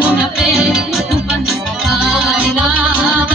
la la la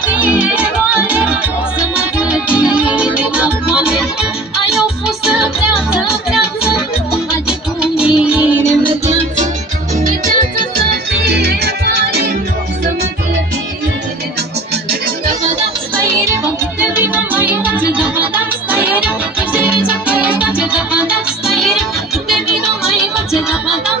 tá planta